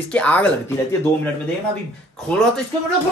इसके आग लगती रहती है दो मिनट में। देखना अभी खोलो तो इसके मतलब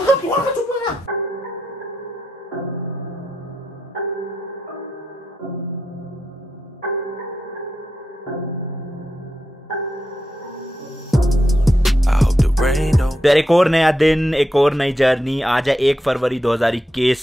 एक और नया दिन, एक और नई जर्नी। आज है एक फरवरी 2021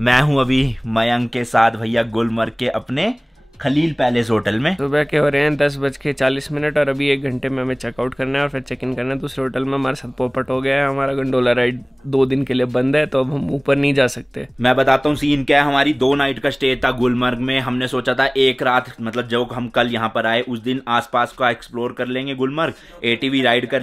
मैं हूँ अभी मयंक के साथ, भैया गुलमर्ग के अपने खलील पैलेस होटल में। सुबह के हो रहे हैं दस बज के चालीस मिनट और अभी एक घंटे में हमें चेकआउट करना है और फिर चेक इन करना है। दूसरे होटल में हमारे साथ पोपट हो गया है। हमारा गंडोला राइड दो दिन के लिए बंद है तो अब हम ऊपर नहीं जा सकते। मैं बताता हूँ सीन क्या है। हमारी दो नाइट का स्टे था गुलमर्ग में। हमने सोचा था एक रात मतलब जब हम कल यहाँ पर आए उस दिन आसपास का एक्सप्लोर कर लेंगे गुलमर्ग एटीवी राइड कर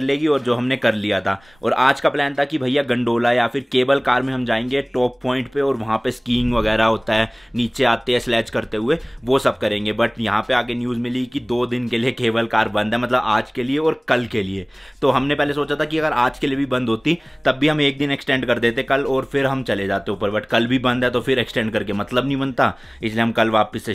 लेगी और जो हमने कर लिया था। और आज का प्लान था कि भैया गंडोला या फिर केबल कार में हम जाएँगे टॉप पॉइंट पे और वहाँ पे स्कीइंग वगैरह होता है नीचे आते हैं स्लैच करते हुए वो सब करेंगे बट यहाँ पे आगे न्यूज़ मिली कि दो दिन के लिए केबल कार बंद है मतलब आज के लिए और कल के लिए। तो हमने पहले सोचा था कि अगर आज के लिए भी बंद होती, तब भी हम एक दिन एक्सटेंड कर देते कल और फिर हम चले जाते ऊपर। बट कल भी बंद है तो फिर एक्सटेंड करके मतलब नहीं बनता, इसलिए हम कल वापस से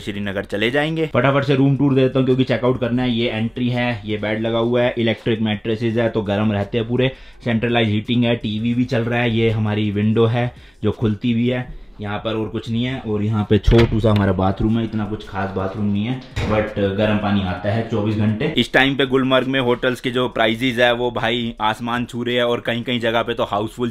श्रीनगर चले जाएँगे। फटाफट से रूम टूर देता हूँ क्योंकि चेकआउट करना है, ये एंट्री है, ये बेड लगा हुआ है इलेक्ट्रिक मैट्रेसेस है तो गर्म रहते हैं पूरे। सेंट्रलाइज हीटिंग है टीवी भी चल रहा है, ये हमारी विंडो है, जो खुलती भी है। यहाँ पर और कुछ नहीं है, और यहाँ पे छोटू सा हमारा बाथरूम है, इतना कुछ खास बाथरूम नहीं है बट गर्म पानी आता है 24 घंटे। इस टाइम पे गुलमर्ग में होटल्स के जो प्राइजेज है, वो भाई आसमान छू रहे हैं और कहीं कहीं जगह पे तो हाउसफुल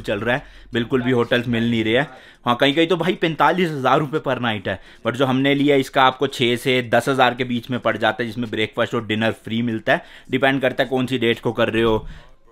चल रहा है। बिल्कुल भी होटल्स मिल नहीं रहे हैं। हाँ कहीं कहीं तो भाई पैंतालीस हज़ार पर नाइट है। बट जो हमने लिया इसका आपको छः से दस हज़ार के बीच में पड़ जाता है, जिसमें ब्रेकफास्ट और डिनर फ्री मिलता है। डिपेंड करता है कौन सी डेट को कर रहे हो।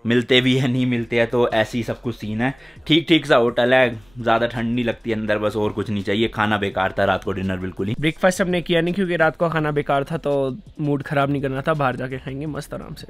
मिलते भी है नहीं मिलते हैं तो ऐसी सब कुछ सीन है। ठीक ठीक सा होटल है ज़्यादा ठंड नहीं लगती अंदर बस और कुछ नहीं चाहिए खाना बेकार था रात को डिनर बिल्कुल ही। ब्रेकफास्ट हमने किया नहीं क्योंकि रात को खाना बेकार था तो मूड खराब नहीं करना था बाहर जाके खाएँगे मस्त आराम से।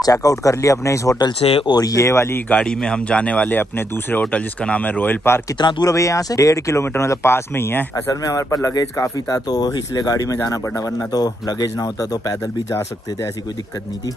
चेकआउट कर लिया अपने इस होटल से और ये वाली गाड़ी में हम जाने वाले अपने दूसरे होटल जिसका नाम है रॉयल पार्क कितना दूर है भैया यहाँ से? डेढ़ किलोमीटर मतलब पास में ही है। असल में हमारे पास लगेज काफ़ी था तो इसलिए गाड़ी में जाना पड़ना वरना तो लगेज ना होता तो पैदल भी जा सकते थे ऐसी कोई दिक्कत नहीं थी।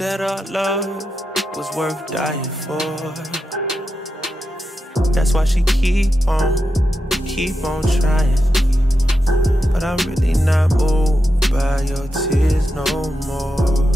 Said our love was worth dying for. That's why she keep on, keep on trying. But I'm really not moved by your tears no more.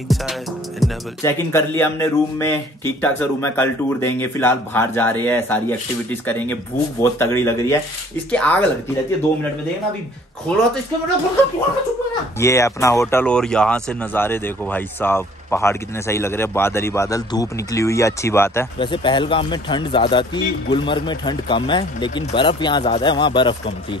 Check in कर लिया हमने रूम में। ठीक ठाक सा रूम है कल टूर देंगे। फ़िलहाल बाहर जा रहे हैं सारी एक्टिविटीज़ करेंगे। भूख बहुत तगड़ी लग रही है। इसके आग लगती रहती है दो मिनट में। देखना अभी खोलो तो इसके मतलब खोल खोल खोल चुप हो जा। ये अपना होटल और यहाँ से नजारे देखो भाई साहब। पहाड़ कितने सही लग रहे हैं। बादल ही बादल। धूप निकली हुई है अच्छी बात है। वैसे पहलगाम में ठंड ज़्यादा थी गुलमर्ग में ठंड कम है लेकिन बर्फ़ यहाँ ज़्यादा है वहाँ बर्फ़ कम थी।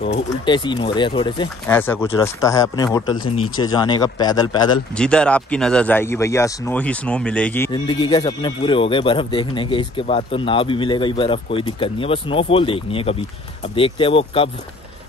तो उल्टे सीन हो रहे हैं थोड़े से। ऐसा कुछ रास्ता है अपने होटल से नीचे जाने का पैदल पैदल। जिधर आपकी नज़र जाएगी भैया स्नो ही स्नो मिलेगी। ज़िंदगी के सपने पूरे हो गए बर्फ़ देखने के इसके बाद तो ना भी मिलेगा ही बर्फ़ कोई दिक्कत नहीं है। बस स्नोफॉल देखनी है कभी। अब देखते हैं वो कब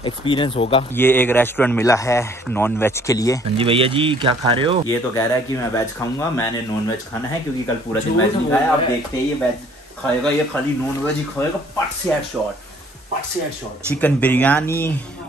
एक्सपीरियंस होगा। ये एक रेस्टोरेंट मिला है नॉन वेज के लिए। हाँ जी भैया जी क्या खा रहे हो? ये तो कह रहा है कि मैं वेज खाऊँगा। मैंने नॉन वेज खाना है क्योंकि कल पूरा दिन वेज नहीं खाया। आप देखते हैं ये वेज खाएगा ये खाली नॉन वेज ही खाएगा। पट से से हेडशॉट चिकन बिरयानी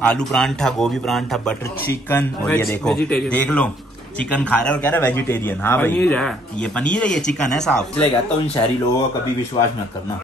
आलू परांठा गोभी परांठा बटर चिकन और ये देखो देख लो चिकन खा रहा है और कह रहा है वेजिटेरियन हाँ। भाई ये पनीर है ये चिकन है साहब इसलिए कहता हूँ इन शहरी लोगों का कभी विश्वास न करना।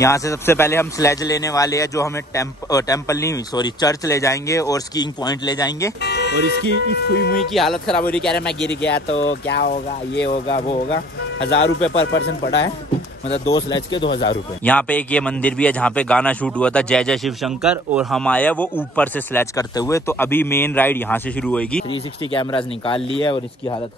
यहाँ से सबसे पहले हम स्लेज लेने वाले हैं जो हमें टेम्प, अ, टेंपल नहीं सॉरी चर्च ले जाएँगे और स्कीइंग पॉइंट ले जाएँगे। और इसकी इस हुई मुई की हालत खराब हो रही कह रहे मैं गिर गया तो क्या होगा ये होगा वो होगा। हज़ार रुपए पर पर्सन पड़ा है। मतलब दो स्लैच के दो हज़ार रूपए। यहाँ पे एक ये मंदिर भी है जहाँ पे गाना शूट हुआ था जय जय शिव शंकर और हम आए वो ऊपर से स्लैच करते हुए। तो अभी मेन राइड यहाँ से शुरू होगी थ्री सिक्सटी कैमराज निकाल लिए और इसकी हालत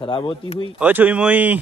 खराब होती हुई। और छुई मुई।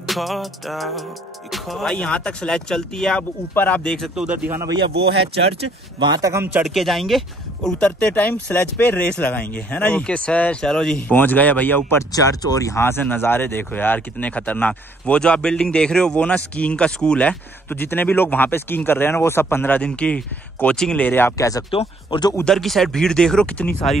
भाई यहाँ तक स्लैच चलती है अब ऊपर आप देख सकते हो उधर दिखाना भैया वो है चर्च वहाँ तक हम चढ़ के जाएँगे और उतरते टाइम स्लैच पे रेस लगाएँगे है ना जी? ओके सर चलो जी। पहुँच गए भैया ऊपर चर्च और यहाँ से नज़ारे देखो यार कितने खतरनाक। वो जो आप बिल्डिंग देख रहे हो वो ना स्कीइंग का स्कूल है। तो जितने भी लोग वहाँ पे स्कीइंग कर रहे हैं ना वो सब पंद्रह दिन की कोचिंग ले रहे हैं आप कह सकते हो। और जो उधर की साइड भीड़ देख रहे हो कितनी सारी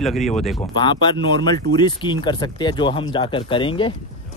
लग रही है वो देखो। वहाँ पर नॉर्मल टूरिस्ट स्कीइंग कर सकते हैं जो हम जाकर करेंगे।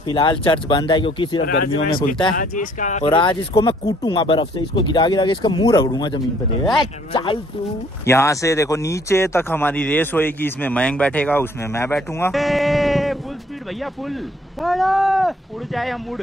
फ़िलहाल चर्च बंद है क्योंकि सिर्फ़ गर्मियों में खुलता है। और आज इसको मैं कूटूँगा बर्फ़ से इसको गिरा गिरा के इसका मुँह रगड़ूँगा ज़मीन पे देख। चल तू। यहाँ से देखो नीचे तक हमारी रेस होएगी इसमें मयंक बैठेगा उसमें मैं बैठूँगा। फुल स्पीड भैया फुल उड़ जाए हम उड़।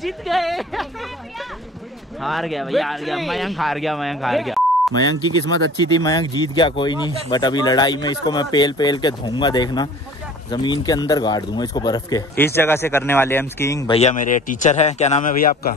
जीत गए। हार गया भैया हार गया। मयंक हार गया मयंक हार गया। मयंक की किस्मत अच्छी थी मयंक जीत गया कोई नहीं। बट अभी लड़ाई में इसको मैं पेल पेल के धोऊँगा देखना। ज़मीन के अंदर गाड़ दूँगा इसको बर्फ़ के। इस जगह से करने वाले हम स्कीइंग भैया मेरे टीचर है। क्या नाम है भैया आपका?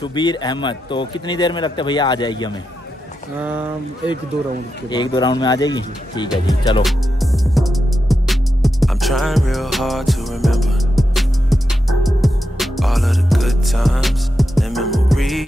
शुबीर अहमद। तो कितनी देर में लगता है भैया आ जाएगी हमें? एक दो राउंड एक दो राउंड में आ जाएगी? ठीक है जी चलो। I'm trying real hard to remember all of the good times.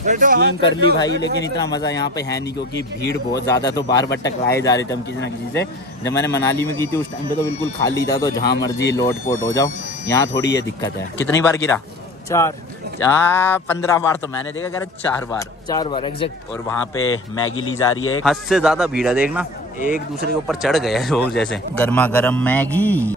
Skiing कर ली भाई लेकिन इतना मज़ा यहाँ पे है नहीं क्योंकि भीड़ बहुत ज़्यादा तो बार बार टकराए जा रहे थे हम किसी ना किसी से। जब मैंने मनाली में की थी उस टाइम पे तो बिल्कुल खाली था तो जहाँ मर्ज़ी लोट पोट हो जाओ। यहाँ थोड़ी ये दिक्कत है। कितनी बार गिरा? चार। चार पंद्रह बार तो मैंने देखा कह रहे चार बार। चार बार एग्जैक्ट और वहाँ पे मैगी ली जा रही है। हद से ज़्यादा भीड़ है देखना। एक दूसरे के ऊपर चढ़ गए लोग जैसे। गर्मा गर्म Maggi.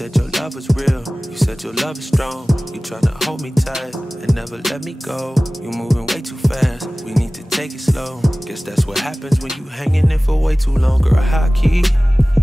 Said your love was real, you said your love is strong. You tryna hold me tight and never let me go. You moving way too fast, we need to take it slow. Guess that's what happens when you hanging in for way too long. Girl, high key,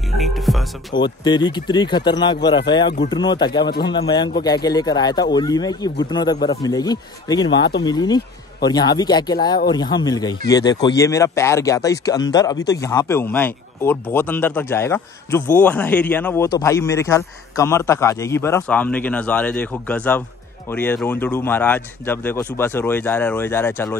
you need to find some. ओ तेरी कितनी खतरनाक बर्फ़ है यहाँ घुटनों तक है मतलब मैं मयंक को कह के लेकर आया था ओली में कि घुटनों तक बर्फ़ मिलेगी लेकिन वहाँ तो मिली नहीं और यहाँ भी कह के लाया और यहाँ मिल गई ये देखो ये मेरा पैर गया था इसके अंदर अभी तो यहाँ पे हूँ मैं और बहुत अंदर तक जाएगा। जो वो वाला एरिया ना वो तो भाई मेरे ख्याल कमर तक आ जाएगी बर्फ़। सामने के नज़ारे देखो गजब। और ये रोंदड़ू महाराज जब देखो सुबह से रोए जा रहे रोए जा रहे चलो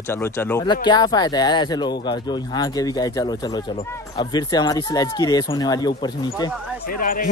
चलो चलो। मतलब क्या फ़ायदा यार ऐसे लोगों का जो यहाँ के भी कहे चलो चलो चलो। अब फिर से हमारी स्लेज की रेस होने वाली है ऊपर से नीचे।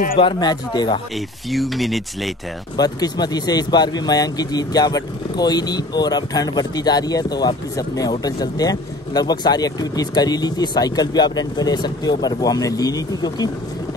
इस बार मैं जीतेगा। A few minutes later. बदकिस्मती से इस बार भी मयंक की जीत गया बट कोई नहीं और अब ठंड बढ़ती जा रही है तो वापस अपने होटल चलते हैं। लगभग सारी एक्टिविटीज़ कर ही ली थी। साइकिल भी आप रेंट पे ले सकते हो, पर वो हमने ली नहीं थी क्योंकि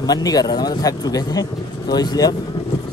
मन नहीं कर रहा था मतलब थक चुके थे। तो इसलिए अब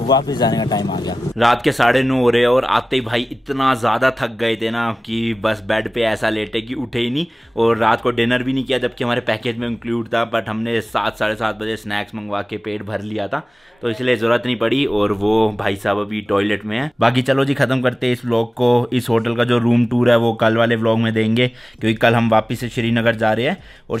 वापस जाने का टाइम आ गया। रात के साढ़े नौ हो रहे और आते ही भाई इतना ज़्यादा थक गए थे ना कि बस बेड पे ऐसा लेटे कि उठे ही नहीं और रात को डिनर भी नहीं किया, जबकि हमारे पैकेज में इंक्लूड था बट हमने सात, साढ़े सात बजे स्नैक्स मंगवा के पेट भर लिया था तो इसलिए ज़रूरत नहीं पड़ी और वो भाई साहब अभी टॉयलेट में है। बाकी चलो जी, ख़त्म करते इस व्लॉग को। इस होटल का जो रूम टूर है, वो कल वाले व्लॉग में देंगे, क्योंकि कल हम वापस से श्रीनगर जा रहे हैं और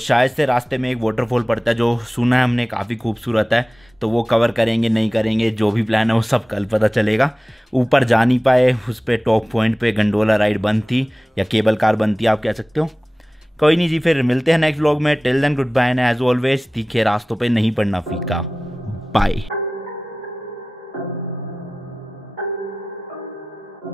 शायद से रास्ते में एक वाटरफॉल पड़ता है, जो सुना है हमने, काफ़ी खूबसूरत है। तो वो कवर करेंगे, नहीं करेंगे, जो भी प्लान है वो सब कल पता चलेगा। ऊपर जा नहीं पाए, उस पर टॉप पॉइंट पे गंडोला राइड बंद थी, या केबल कार बंद थी, आप कह सकते हो। कोई नहीं जी, फिर मिलते हैं नेक्स्ट ब्लॉग में। Till then goodbye and as always तीखे रास्तों पर नहीं पड़ना फीका। बाय